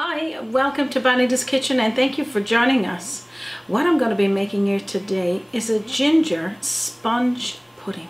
Hi, welcome to Bonita's Kitchen and thank you for joining us. What I'm going to be making here today is a ginger sponge pudding.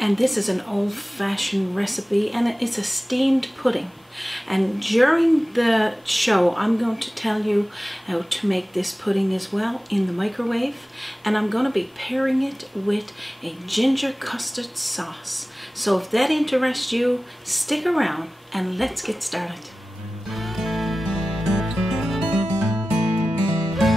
And this is an old-fashioned recipe and it's a steamed pudding. And during the show, I'm going to tell you how to make this pudding as well in the microwave. And I'm going to be pairing it with a ginger custard sauce. So if that interests you, stick around and let's get started.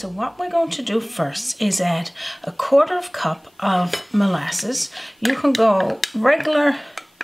So what we're going to do first is add a quarter of cup of molasses. You can go regular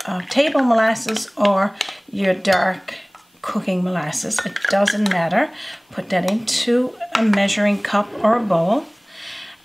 uh, table molasses or your dark cooking molasses. It doesn't matter. Put that into a measuring cup or a bowl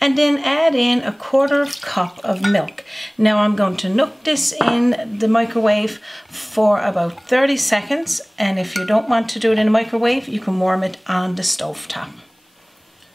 and then add in a quarter cup of milk. Now I'm going to nook this in the microwave for about 30 seconds and if you don't want to do it in the microwave you can warm it on the stove top.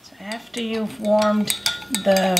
So after you've warmed the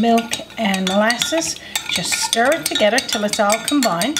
milk and molasses just stir it together till it's all combined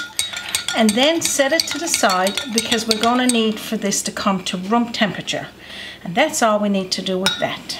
and then set it to the side because we're going to need for this to come to room temperature and that's all we need to do with that.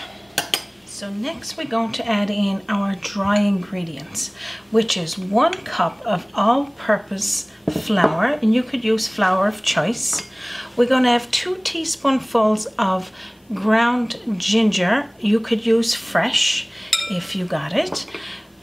So next we're going to add in our dry ingredients, which is one cup of all-purpose flour, and you could use flour of choice. We're going to have two teaspoonfuls of ground ginger. You could use fresh if you got it.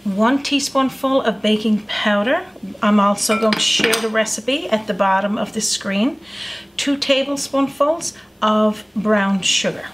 One teaspoonful of baking powder. I'm also going to share the recipe at the bottom of the screen. Two tablespoonfuls of brown sugar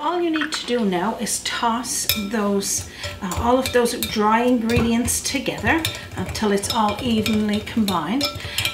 all you need to do now is toss those, uh, all of those dry ingredients together until it's all evenly combined.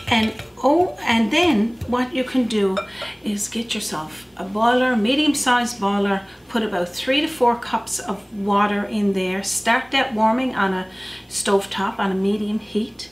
And oh, and then what you can do is get yourself a boiler, medium-sized boiler, put about three to four cups of water in there. Start that warming on a stove top on a medium heat.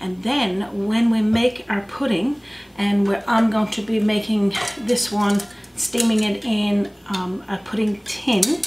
And then when we make our pudding, and I'm going to be making this one steaming it in um, a pudding tin.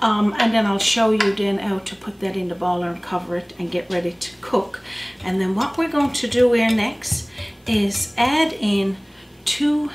Um, and then I'll show you then how to put that in the boiler and cover it and get ready to cook. And then what we're going to do here next is add in two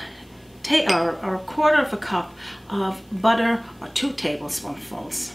or, or a quarter of a cup of butter or two tablespoonfuls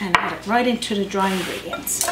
and add it right into the dry ingredients.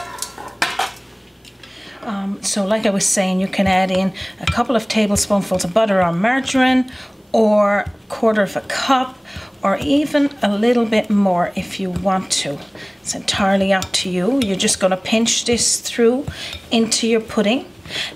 Um, so like I was saying, you can add in a couple of tablespoonfuls of butter or margarine or quarter of a cup or even a little bit more if you want to. It's entirely up to you. You're just going to pinch this through into your pudding.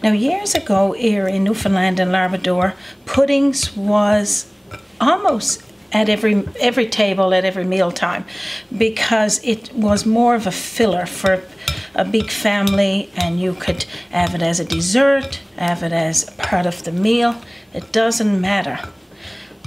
Now years ago here in Newfoundland and Labrador, puddings was almost at every every table at every meal time because it was more of a filler for a big family and you could have it as a dessert, have it as part of the meal. It doesn't matter.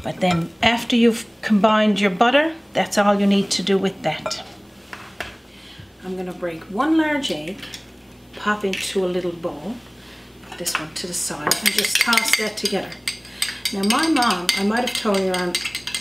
But then after you've combined your butter, that's all you need to do with that. I'm to break one large egg, pop into a little bowl, put this one to the side, and just toss that together. Now my mom, I might have told you on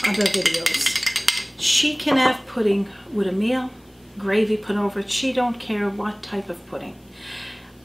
other videos, she can have pudding with a meal, gravy put over it. She don't care what type of pudding.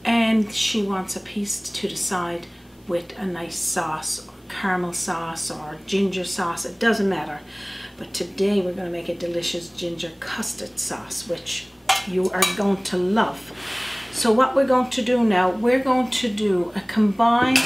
And she wants a piece to the side with a nice sauce caramel sauce or ginger sauce, it doesn't matter. But today we're going to make a delicious ginger custard sauce, which you are going to love. So what we're going to do now, we're going to do a combined,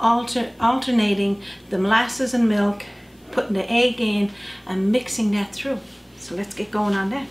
alter, alternating the molasses and milk, putting the egg in and mixing that through. So let's get going on that.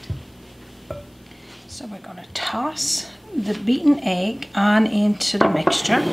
So we're going to toss the beaten egg on into the mixture.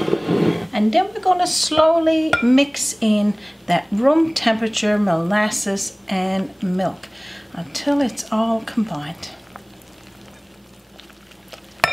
And then we're going to slowly mix in that room temperature molasses and milk until it's all combined.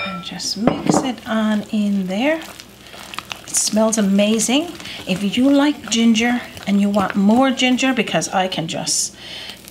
And just mix it on in there. It smells amazing. If you like ginger and you want more ginger because I can just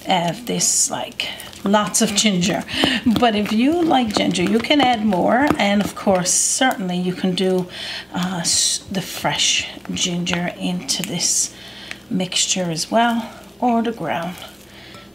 have this like lots of ginger. But if you like ginger, you can add more. And of course, certainly you can do uh, the fresh ginger into this mixture as well, or the ground.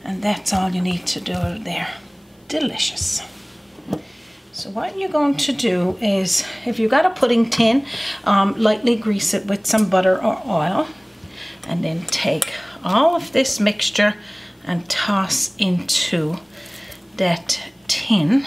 And that's all you need to do there. Delicious. So what you're going to do is, if you've got a pudding tin, um, lightly grease it with some butter or oil. And then take all of this mixture and toss into that tin.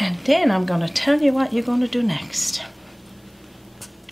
And then I'm going to tell you what you're going to do next.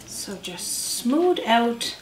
So just smooth out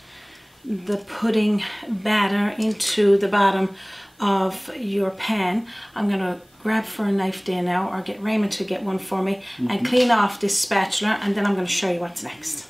the pudding batter into the bottom of your pan. I'm going to grab for a knife there now or get Raymond to get one for me mm -hmm. and mm-hmm. clean off this spatula and then I'm going to show you what's next.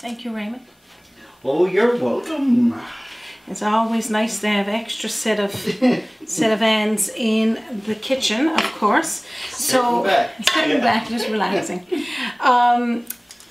Thank you Raymond. Oh, you're welcome. It's always nice to have extra set of set of hands in the kitchen, of course. So back. stepping yeah. back, just relaxing. Um,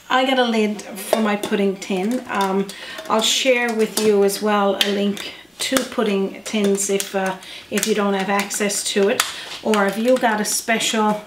I got a lid for my pudding tin. Um, I'll share with you as well a link to pudding tins if uh, if you don't have access to it, or if you got a special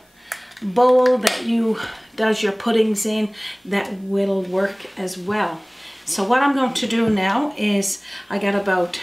bowl that you does your puddings in, that will work as well. So what I'm going to do now is I got about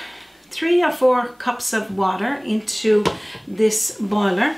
three or four cups of water into this boiler.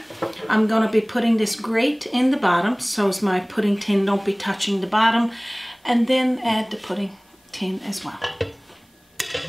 I'm going to be putting this grate in the bottom so as my pudding tin don't be touching the bottom and then add the pudding tin as well.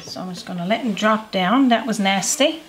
So I'm just going to let it drop down. That was nasty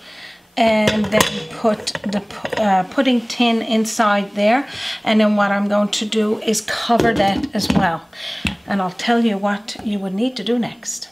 and then put the uh, pudding tin inside there and then what I'm going to do is cover that as well and I'll tell you what you would need to do next.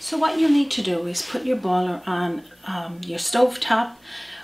So what you need to do is put your boiler on um, your stove top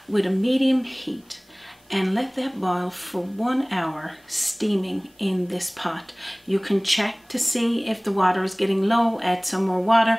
with a medium heat and let that boil for one hour steaming in this pot. You can check to see if the water is getting low, add some more water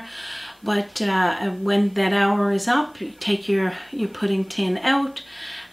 but uh, when that hour is up, you take your, your pudding tin out.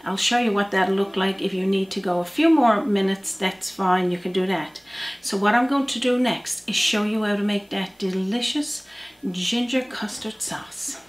I'll show you what that'll look like. If you need to go a few more minutes, that's fine, you can do that. So what I'm going to do next is show you how to make that delicious ginger custard sauce.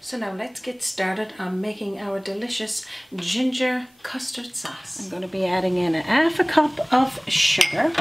So now let's get started on making our delicious ginger custard sauce. I'm going to be adding in a half a cup of sugar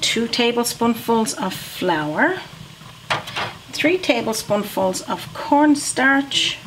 two tablespoonfuls of flour, three tablespoonfuls of cornstarch,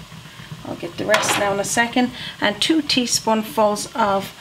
I'll get the rest now in a second, and two teaspoonfuls of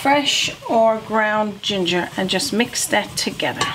fresh or ground ginger and just mix that together.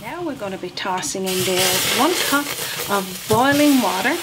Now we're going to be tossing in there one cup of boiling water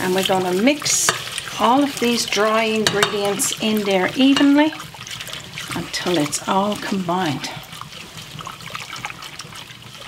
and we're going to mix all of these dry ingredients in there evenly until it's all combined.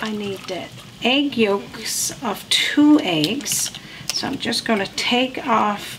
I need the egg yolks of two eggs. So I'm just going to take off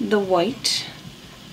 the white,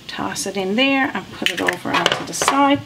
toss it in there and put it over onto the side.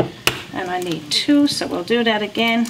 And I need two, so we'll do that again.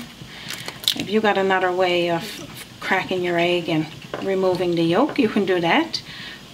If you got another way of cracking your egg and removing the yolk, you can do that.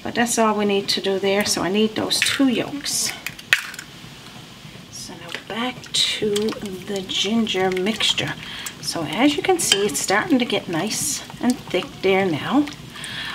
But that's all we need to do there. So I need those two yolks So now back to the ginger mixture. So as you can see, it's starting to get nice and thick there now.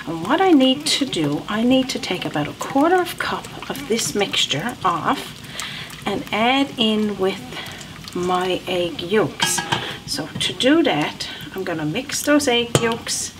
And what I need to do, I need to take about a quarter of cup of this mixture off and add in with my egg yolks. So to do that, I'm going to mix those egg yolks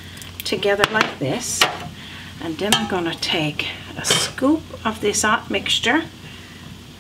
together like this. And then I'm going to take a scoop of this hot mixture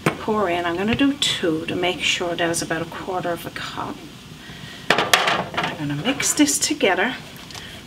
pour in. I'm going to do two to make sure that is about a quarter of a cup. And I'm going to mix this together.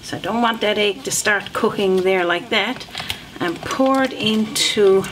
So I don't want that egg to start cooking there like that. And pour it into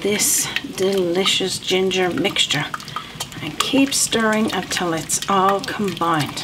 this delicious ginger mixture. And keep stirring until it's all combined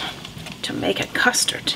to make a custard.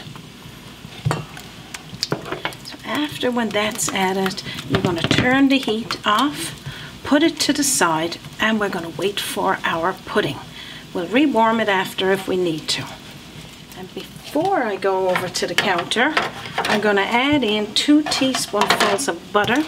So after when that's added, you're going to turn the heat off put it to the side and we're going to wait for our pudding. We'll rewarm it after if we need to. And before I go over to the counter, I'm going to add in two teaspoonfuls of butter.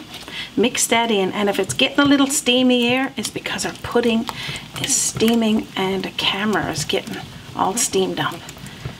Mix that in and if it's getting a little steamy here, it's because our pudding is steaming and the camera is getting all steamed up.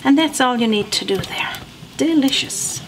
And that's all you need to do there. Delicious.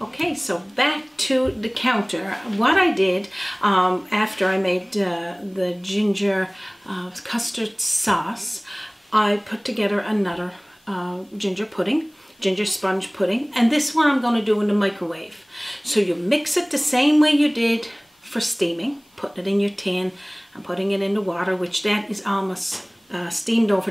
Okay, so back to the counter. What I did um, after I made uh, the ginger uh, custard sauce, I put together another uh, ginger pudding, ginger sponge pudding, and this one I'm going to do in the microwave. So you mix it the same way you did for steaming, putting it in your tin and putting it in the water, which that is almost uh, steamed over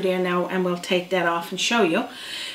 there now and we'll take that off and show you.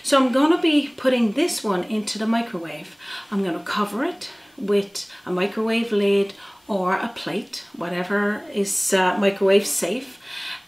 So I'm going to be putting this one into the microwave. I'm going to cover it with a microwave lid or a plate, whatever is uh, microwave safe,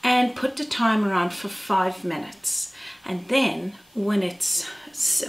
and put the timer on for five minutes. And then when it's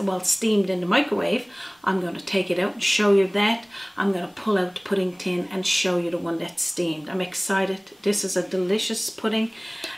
well steamed in the microwave, I'm going to take it out and show you that. I'm going to pull out the pudding tin and show you the one that's steamed. I'm excited. This is a delicious pudding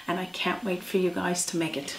and I can't wait for you guys to make it.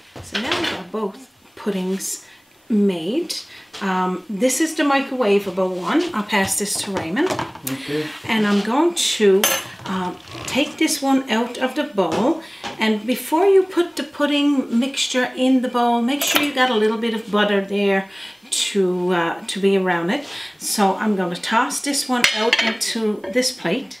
So now we've got both puddings made. Um, this is the microwavable one. I'll pass this to Raymond. Okay. And I'm going to um, take this one out of the bowl. And before you put the pudding mixture in the bowl, make sure you got a little bit of butter there to, uh, to be around it. So I'm going to toss this one out into this plate.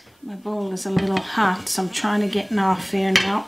My bowl is a little hot, so I'm trying to get it off here now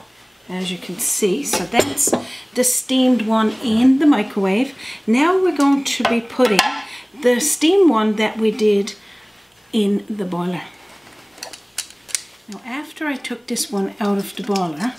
as you can see. So that's the steamed one in the microwave. Now we're going to be putting the steam one that we did in the boiler. Now after I took this one out of the boiler,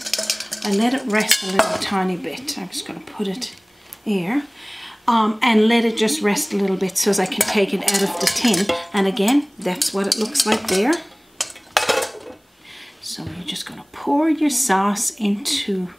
I let it rest a little tiny bit. I'm just going to put it here. Um, and let it just rest a little bit so as I can take it out of the tin. And again, that's what it looks like there. So you're just going to pour your sauce into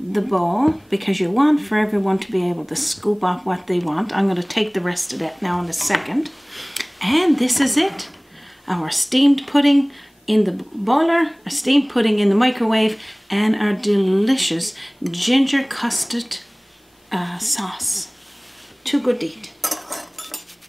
the bowl because you want for everyone to be able to scoop up what they want. I'm going to take the rest of that now in a second. And this is it. Our steamed pudding in the boiler, our steamed pudding in the microwave, and our delicious ginger custard uh, sauce. Too good to eat.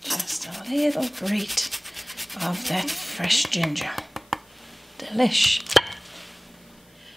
Just a little grate of that fresh ginger. Delish.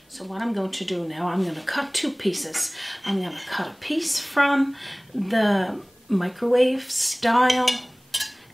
So what I'm going to do now, I'm going to cut two pieces. I'm going to cut a piece from the microwave style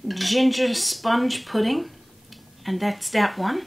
ginger sponge pudding. And that's that one.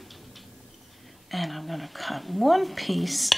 And I'm to cut one piece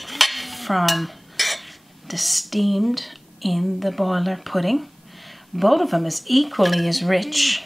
from the steamed in the boiler pudding. Both of them is equally as rich.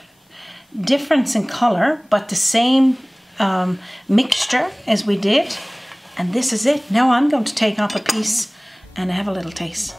Difference in color, but the same um, mixture as we did. And this is it. Now I'm going to take up a piece and have a little taste.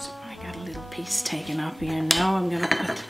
So I got a little piece taken up here. Now I'm to put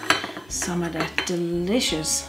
some of that delicious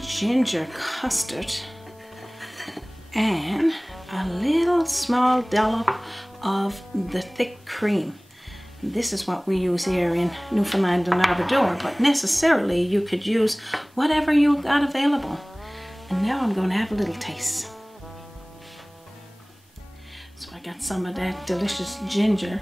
ginger custard and a little small dollop of the thick cream. This is what we use here in Newfoundland and Labrador, but necessarily you could use whatever you got available. And now I'm going to have a little taste. So I got some of that delicious ginger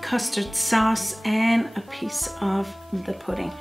custard sauce and a piece of the pudding.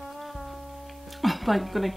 Oh my goodness.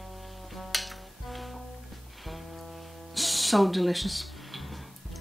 So delicious.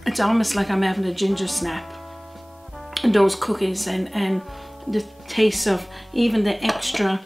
It's almost like I'm having a ginger snap. And those cookies and, and the taste of even the extra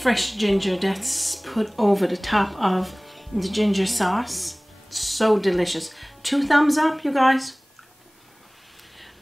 fresh ginger that's put over the top of the ginger sauce. So delicious. Two thumbs up, you guys.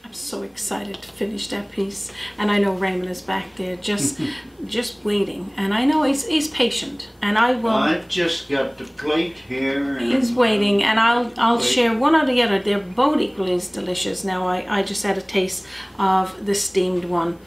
I'm so excited to finish that piece. And I know Raymond is back there just just waiting. And I know he's, he's patient. And I will... I've just got the plate here. and- He's waiting, and I'll I'll share one or the other. They're both equally as delicious. Now I, I just had a taste of the steamed one,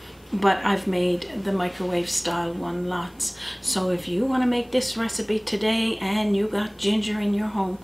but I've made the microwave style one lots. So if you want to make this recipe today and you got ginger in your home,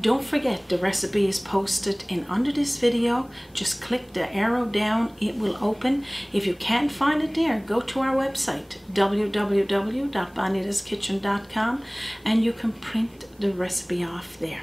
don't forget the recipe is posted in under this video. Just click the arrow down, it will open. If you can't find it there, go to our website www.bonitaskitchen.com and you can print the recipe off there.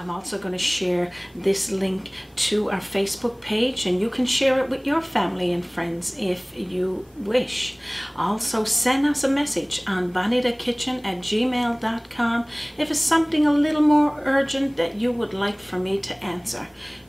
I'm also going to share this link to our Facebook page and you can share it with your family and friends if you wish. Also send us a message on bonitakitchen at gmail.com if it's something a little more urgent that you would like for me to answer.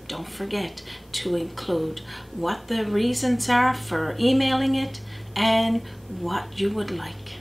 Don't forget to include what the reasons are for emailing it and what you would like.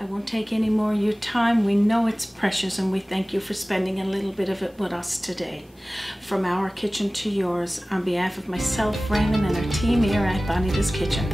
I won't take any more of your time. We know it's precious and we thank you for spending a little bit of it with us today. From our kitchen to yours, on behalf of myself, Raymond, and our team here at Bonita's Kitchen,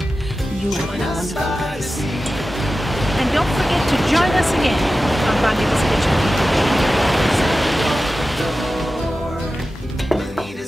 you join are a wonderful place. And don't forget to join us again on Bonita's Kitchen.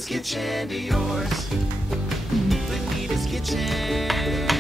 Kitchen to yours. Bonita's Kitchen.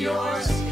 yours.